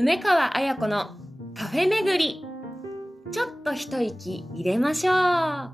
梅川彩子のカフェ巡り。ちょっと一息入れましょう。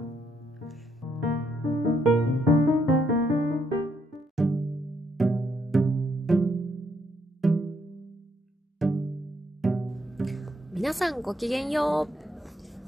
皆さんごきげんよ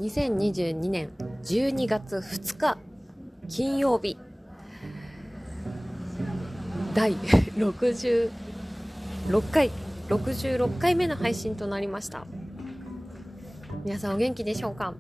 う。2022年12月2日金曜日。第66回66回目の配信となりました。皆さんお元気でしょうか、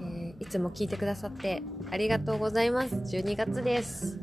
えー、いつも聞いてくださってありがとうございます。12月です、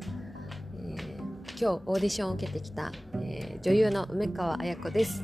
えー、今日オーディションを受けてきた、えー、女優の梅川彩子です。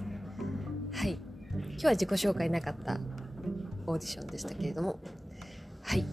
はい。今日は自己紹介なかったオーディションでしたけれども。はい。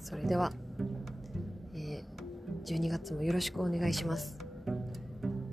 それでは、え12月もよろしくお願いします。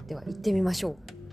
では行ってみましょう。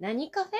何カフェ？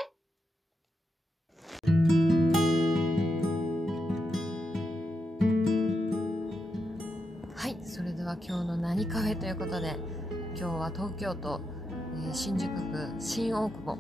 はいそれでは今日の何カフェということで今日は東京都、えー、新宿区新大久保。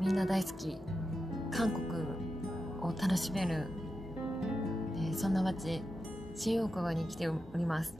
みんな大好き韓国を楽しめる、えー、そんな街新大久保に来ております、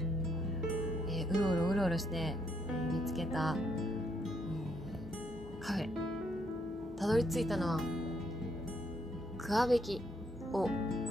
えー、うろうろうろうろして、えー、見つけた、どり着いたのはクァベギを、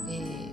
え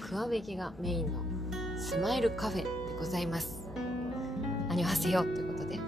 クァベギがメインのスマイルカフェでございます。何をはせよということで。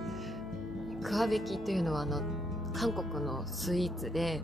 クァベギというのはあの韓国のスイーツで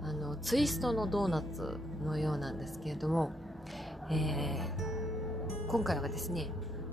あのツイストのドーナツのようなんですけれども、えー、今回はですね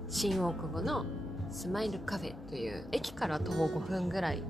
新大久保のスマイルカフェという駅から徒歩5分ぐらい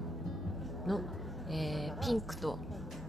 の、えー、ピンクと、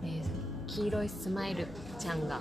えー、黄色いスマイルちゃんが、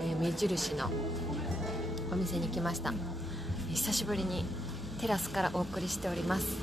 え目印のお店に来ました、久しぶりにテラスからお送りしております。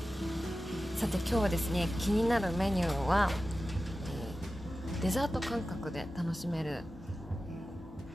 さて今日はですね気になるメニューは、え、デザート感覚で楽しめる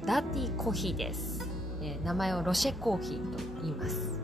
ダーティーコーヒーです、え、名前をロシェコーヒーと言います。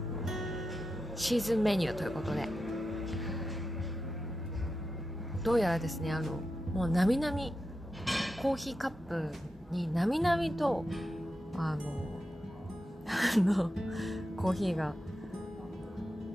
シーズンメニューということで。どうやらですねあのもうなみなみコーヒーカップになみなみとあの のコーヒーが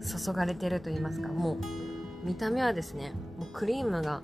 注がれてると言いますかもう見た目はですねもうクリームが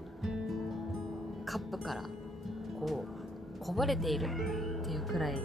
カップからこうこぼれているっていうくらい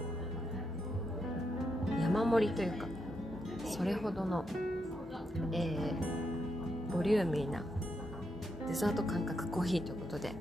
山盛りというかそれほどの、えー、ボリューミーなデザート感覚コーヒーということで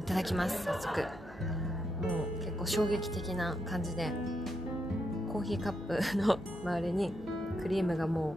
いただきます早速。もう結構衝撃的な感じでコーヒーカップの周りにクリームがも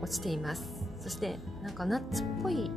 う落ちています。そしてなんかナッツっぽい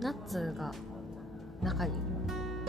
ナッツが中に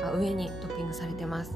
あ上にトッピングされてます。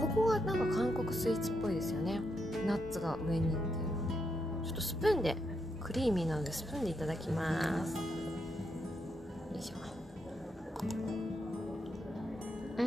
ここはなんか韓国スイーツっぽいですよね。ナッツが上にっていうので。ちょっとスプーンでクリーミーなのでスプーンでいただきます。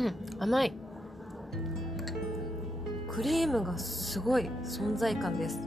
うん甘い。クリームがすごい存在感です。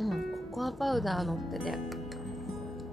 うんココアパウダー乗ってて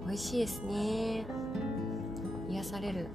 美味しいですね。癒される。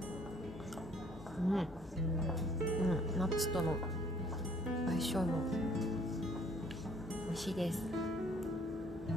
うんうんナッツとの相性も美味しいです。な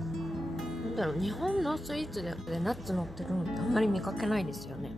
んだろう日本のスイーツでナッツ乗ってるのってあんまり見かけないですよね。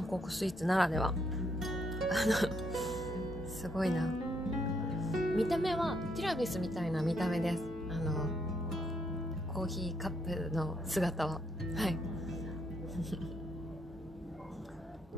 韓国スイーツならでは。あのすごいな。見た目はティラミスみたいな見た目です。あのコーヒーカップの姿は。はい。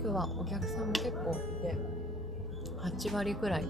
今日はお客さんも結構いて8割くらい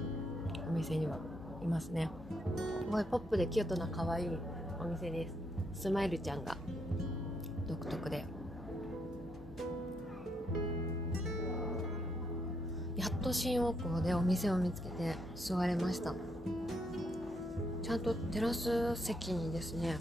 お店にはいますね。すごいポップでキュートな可愛いお店です。スマイルちゃんが独特で。やっと新大久保でお店を見つけて座れました。ちゃんとテラス席にですね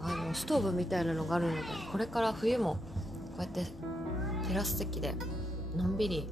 あのストーブみたいなのがあるのでこれから冬もこうやってテラス席でのんびり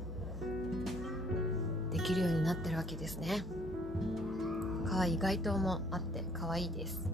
できるようになってるわけですね。可愛い街灯もあって可愛いです。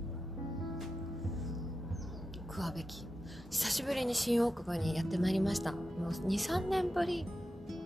桑べき。久しぶりに新大久保にやってまいりました。もう23年ぶり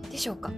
でしょうか。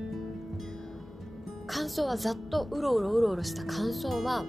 感想はざっとうろうろうろうろした感想は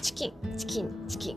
チキンチキンチキン。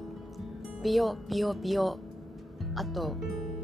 美容美容美容あと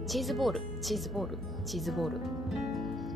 チーズボールチーズボールチーズボール。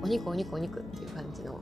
お肉お肉お肉っていう感じの。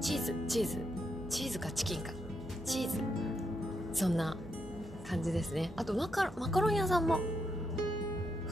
チーズチーズ。チーズかチキンか。チーズ。そんな感じですね。あとマカロマカロン屋さんも。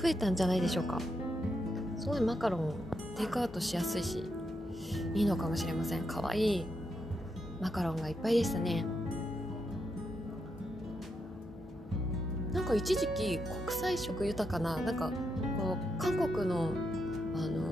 増えたんじゃないでしょうか。すごいマカロンテイクアウトしやすいし。いいのかもしれません。かわいい。マカロンがいっぱいでしたね。なんか一時期国際色豊かななんかこう韓国のあの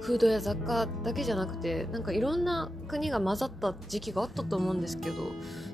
フードや雑貨だけじゃなくてなんかいろんな国が混ざった時期があったと思うんですけど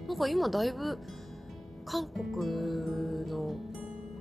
なんか今だいぶ韓国の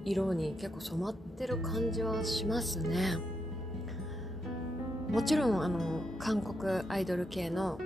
色に結構染まってる感じはしますね。もちろんあの韓国アイドル系の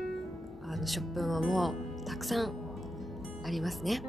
あのショップももうたくさんありますね。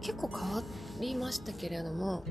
結構変わりましたけれども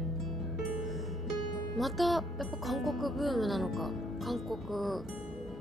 またやっぱ韓国ブームなのか韓国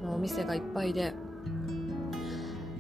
のお店がいっぱいで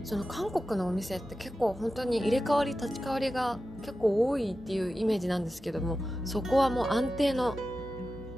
その韓国のお店って結構本当に入れ替わり立ち替わりが結構多いっていうイメージなんですけどもそこはもう安定の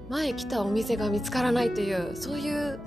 前来たお店が見つからないというそういう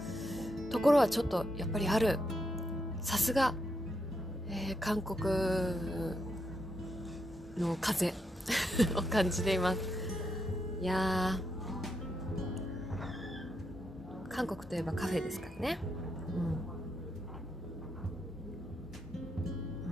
ところはちょっとやっぱりある。さすが、えー、韓国の風 を感じています。いや韓国といえばカフェですからね。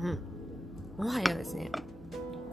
うん。うん。もはやですね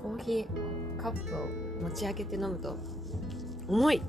コーヒーカップを持ち上げて飲むと重い。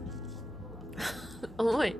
重い。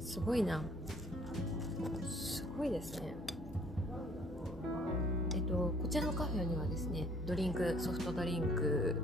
すごいな。すごいですね。えっとこちらのカフェにはですねドリンクソフトドリンク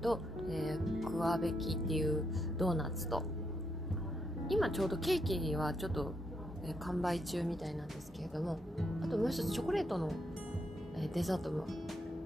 と、えー、クワベキっていうドーナツと今ちょうどケーキはちょっと、えー、完売中みたいなんですけれどもあともう一つチョコレートの、えー、デザートも、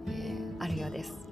えー、あるようです、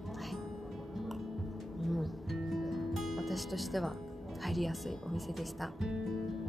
私としては入りやすいお店でした、うん、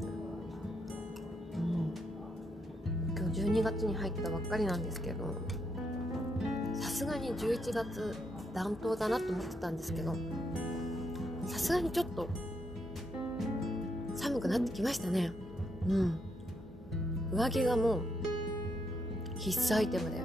今日12月に入ったばっかりなんですけどさすがに11月暖冬だなと思ってたんですけどさすがにちょっと寒くなってきましたね。うん。上着がもう必須アイテムで。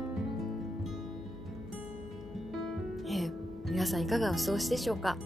ええ。皆さんいかがお過ごしでしょうか？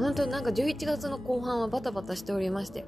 本当になんか11月の後半はバタバタしておりまして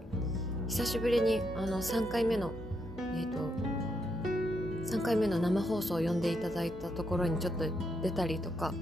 久しぶりにあの3回目のえっ、ー、と3回目の生放送を呼んでいただいたところにちょっと出たりとか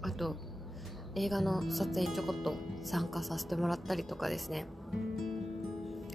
あと映画の撮影にちょこっと参加させてもらったりとかですね。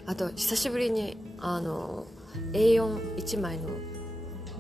あと久しぶりにあの A41 枚の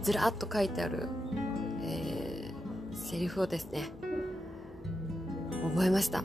ずらっと書いてある、えー、セリフをですね覚えました。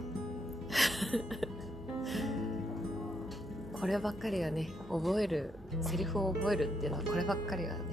こればっかりはね覚えるセリフを覚えるっていうのはこればっかりはね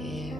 え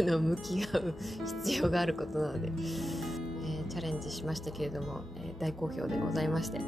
ー、の向き合う必要があることなので、えー、チャレンジしましたけれども、えー、大好評でございまして、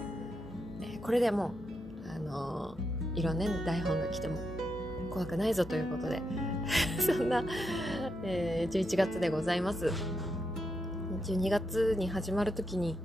えこれでもう、あのいろんな台本が来ても怖くないぞということで そんな、え11月でございます。12月に始まる時に、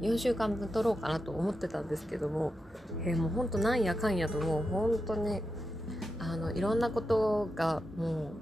4週間分撮ろうかなと思ってたんですけども、えー、もうほんとなんやかんやともう本当にあのいろんなことがも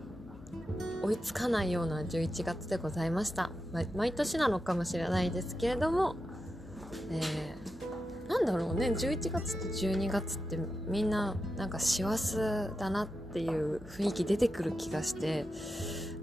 う追いつかないような11月でございました、毎年なのかもしれないですけれども、えー、なんだろうね11月と12月ってみんななんか師走だなっていう雰囲気出てくる気がして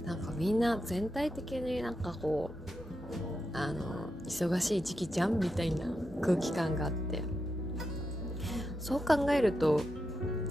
なんかみんな全体的になんかこうあの忙しい時期じゃんみたいな空気感があって。そう考えると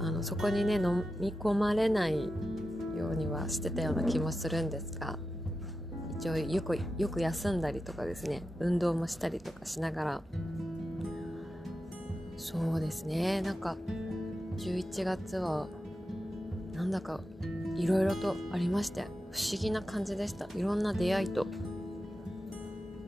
あのそこにね飲み込まれないようにはしてたような気もするんですが一応よくよく休んだりとかですね運動もしたりとかしながら。そうですね。なんか11月はなんだかいろいろとありまして不思議な感じでした。いろんな出会いと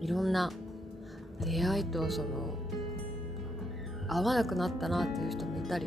いろんな出会いとその合わなくなったなっていう人もいたり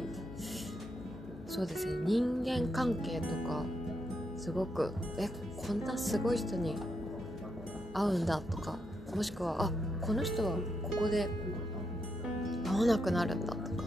そうですね人間関係とかすごくえこんなすごい人に会うんだとかもしくはあこの人はここで会わなくなるんだとか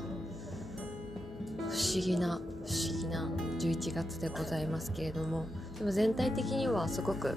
不思議な不思議な11月でございますけれどもでも全体的にはすごく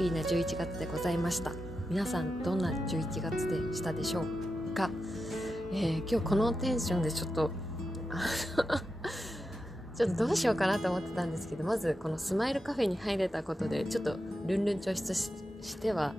ピーな11月でございました。皆さんどんな11月でしたでしょうか、えー、今日このテンションでちょっと ちょっとどうしようかなと思ってたんですけどまずこのスマイルカフェに入れたことでちょっとルンルン調出しては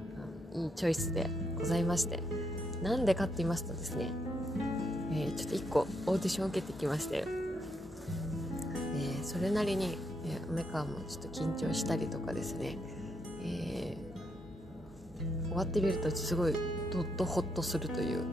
いいチョイスでございまして。なんでかって言いますとですね、えー、ちょっと1個オーディションを受けてきまして、えー、それなりに、梅川もちょっと緊張したりとかですね、えー、終わってみるとすごいどっとホッとするという。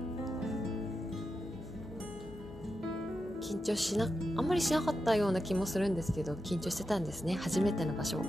緊張しなあんまりしなかったような気もするんですけど緊張してたんですね。初めての場所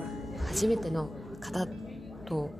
初めての方と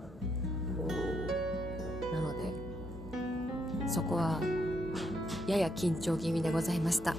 なのでそこはやや緊張気味でございました。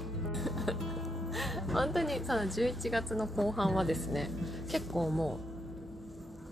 本当にその11月の後半はですね結構もう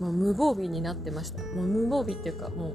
もう無防備になってました。もう無防備っていうかもう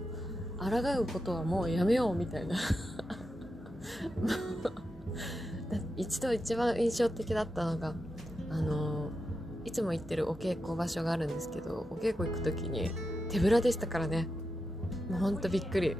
抗うことはもうやめようみたいな。一度一番印象的だったのがあのいつも行ってるお稽古場所があるんですけどお稽古行く時に手ぶらでしたからね。もうほんとびっくり。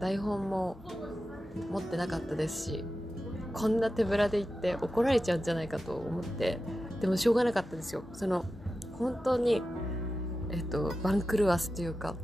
台本も持ってなかったですしこんな手ぶらで行って怒られちゃうんじゃないかと思ってでもしょうがなかったですよ。その本当にえっと番狂わすというか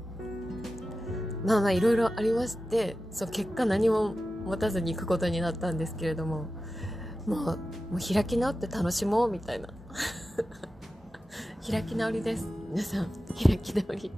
まあまあいろいろありましてそう結果何も持たずに行くことになったんですけれどももうもう開き直って楽しもうみたいな。開き直りです。皆さん開き直り。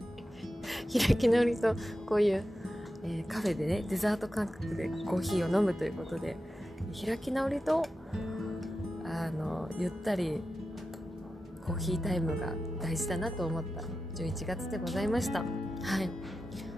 開き直りとこういう、えー、カフェでねデザート感覚でコーヒーを飲むということで開き直りとあのゆったりコーヒータイムが大事だなと思った。11月でございました。はい。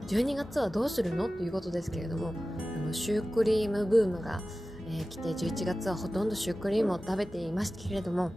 12月はどうするの？ということですけれどもあのシュークリームブームがえー、来て11月はほとんどシュークリームを食べていましたけれども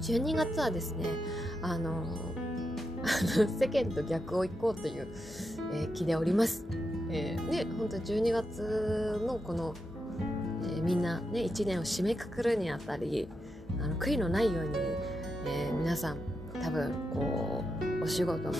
12月はですねあの 世間と逆を行こうという、えー、気でおります。えー、ね本当12月のこの、えー、みんなね1年を締めくくるにあたりあの悔いのないように、えー、皆さん多分こうお仕事も、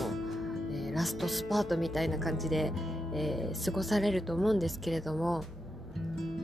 えー、ラストスパートみたいな感じで、えー、過ごされると思うんですけれども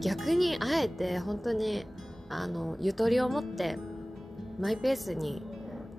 逆にあえて本当にあのゆとりを持ってマイペースに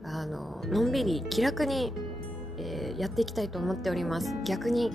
あののんびり気楽に、えー、やっていきたいと思っております。逆に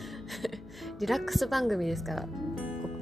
リラックス番組ですから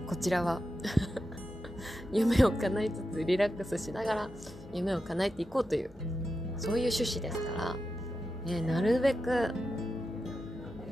こちらは。夢を叶えつつリラックスしながら夢を叶えていこうというそういう趣旨ですから、ね、なるべく、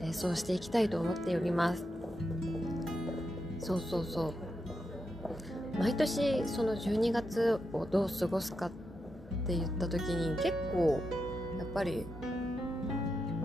えー、そうしていきたいと思っております。そうそうそう。毎年その12月をどう過ごすかって言った時に結構やっぱり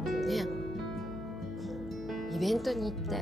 ねイベントに行って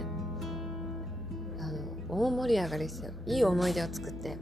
大盛り上がりですよ。いい思い出を作って。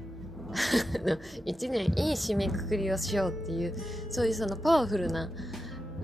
一年いい締めくくりをしようっていうそういうそのパワフルな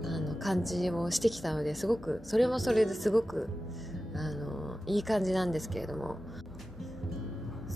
あの感じをしてきたのですごくそれもそれですごくあのいい感じなんですけれども。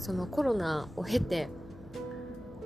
そのコロナを経て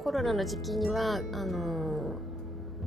コロナの時期にはあの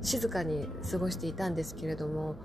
静かに過ごしていたんですけれども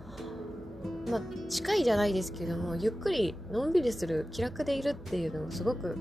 まあ近いじゃないですけどもゆっくりのんびりする気楽でいるっていうのもすごく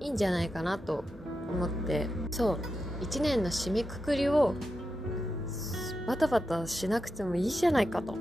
いいんじゃないかなと思って。そう。1年の締めくくりをバタバタしなくてもいいじゃないかと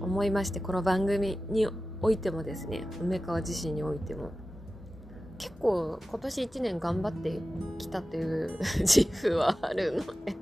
思いましてこの番組においてもですね梅川自身においても。結構今年1年頑張ってきたという自負はあるので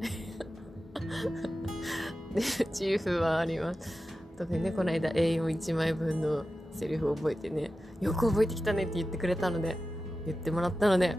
で。自由はあります。特にねこの間 A41 枚分のセリフを覚えてねよく覚えてきたねって言ってくれたので言ってもらったので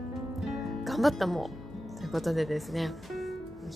頑張ったもう。ということでですね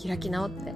開き直って、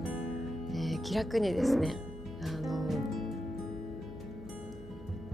えー、気楽にですねあの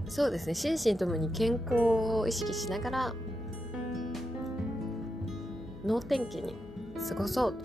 ー、そうですね心身ともに健康を意識しながら能天気に過ごそうと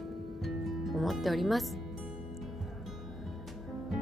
思っております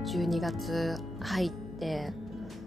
12月入って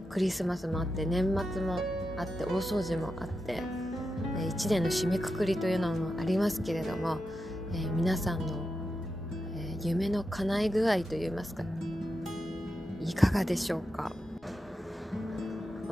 クリスマスもあって年末もあって大掃除もあって1年の締めくくりというのもありますけれども、えー、皆さんの、えー、夢の叶い具合といいますかいかがでしょうか？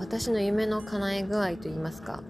私の夢の叶え具合といいますか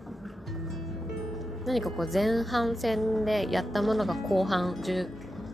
何かこう前半戦でやったものが後半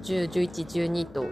101112と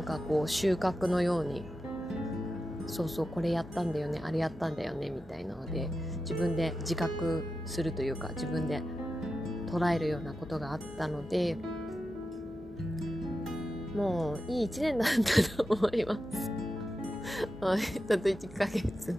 なんかこう収穫のようにそうそうこれやったんだよねあれやったんだよねみたいなので自分で自覚するというか自分で捉えるようなことがあったのでもういい1年なんだと思います。あと1ヶ月。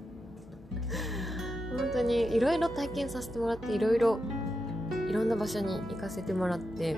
本当にいろいろ体験させてもらっていろいろいろんな場所に行かせてもらって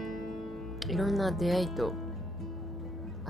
いろんな出会いと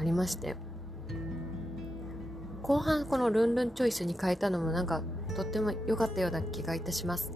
ありまして。後半このルンルンチョイスに変えたのもなんかとっても良かったような気がいたします。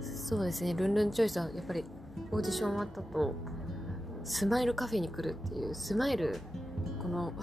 そうですね。ルンルンチョイスはやっぱりオーディション終わったとスマイルカフェに来るっていうスマイルこの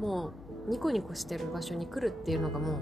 もうニコニコしてる場所に来るっていうのがもう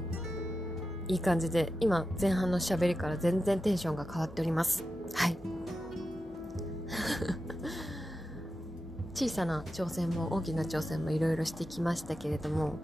いい感じで今前半の喋りから全然テンションが変わっております。はい。小さな挑戦も大きな挑戦もいろいろしてきましたけれども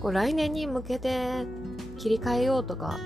こう来年に向けて切り替えようとか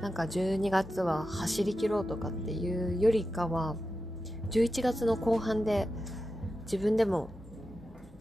なんか12月は走り切ろうとかっていうよりかは11月の後半で自分でも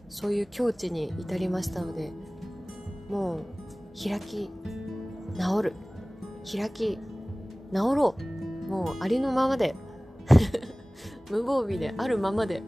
そういう境地に至りましたのでもう開き直る。開き直ろう。もうありのままで。無防備であるままで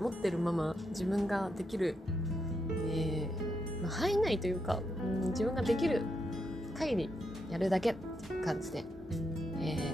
持ってるまま自分ができる、えーまあ、範囲内というか、うん、自分ができる限りやるだけって感じで、え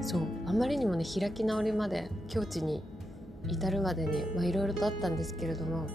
ー、そうあまりにもね開き直りまで境地に至るまでにいろいろとあったんですけれども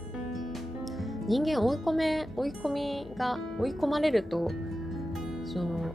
人間追い込め追い込みが追い込まれるとその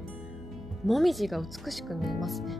もみじが美しく見えますね、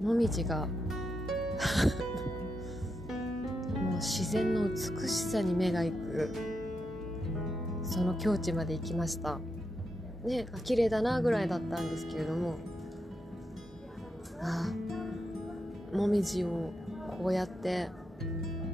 もみじが もう自然の美しさに目がいくその境地まで行きました。ねあ綺麗だなぐらいだったんですけれどもああもみじをこうやって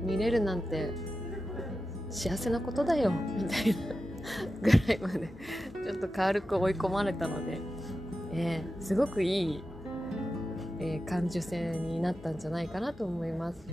見れるなんて幸せなことだよみたいなぐらいまでちょっと軽く追い込まれたので、えー、すごくいい、えー、感受性になったんじゃないかなと思います。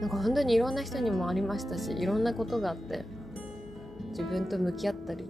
なんか本当にいろんな人にもありましたしいろんなことがあって自分と向き合ったり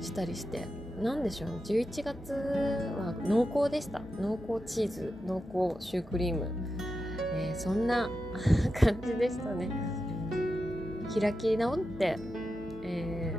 したりして何でしょうね。11月は濃厚でした。濃厚チーズ濃厚シュークリーム、えー、そんな感じでしたね。開き直って、え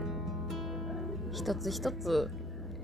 ー、一つ一つ、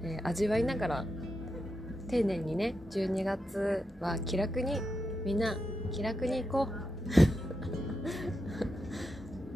えー、味わいながら丁寧にね12月は気楽にみんな気楽に行こ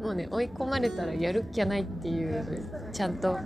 う。もうね追い込まれたらやる気はないっていうちゃんと。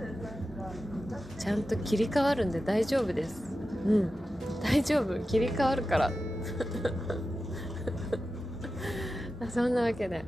ちゃんと切り替わるんで大丈夫です。うん。大丈夫。切り替わるから。そんなわけで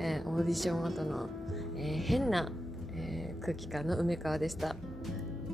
えー、オーディション後の、えー、変な、えー、空気感の梅川でした、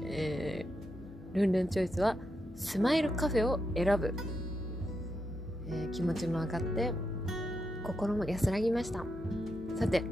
えルンルンチョイスはスマイルカフェを選ぶ、え気持ちも上がって心も安らぎました。さて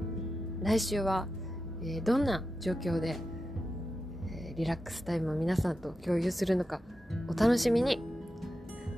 来週は、えどんな状況で、えリラックスタイムを皆さんと共有するのかお楽しみに。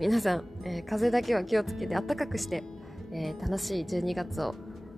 皆さん、え風邪だけは気をつけてあったかくして、え楽しい12月を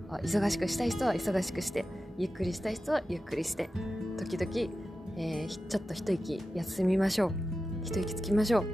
忙しくしたい人は忙しくしてゆっくりしたい人はゆっくりして時々、え、ちょっと一息休みましょう。一息つきましょう。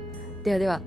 ではでは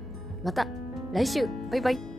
また来週。バイバイ。